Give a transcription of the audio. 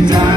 die.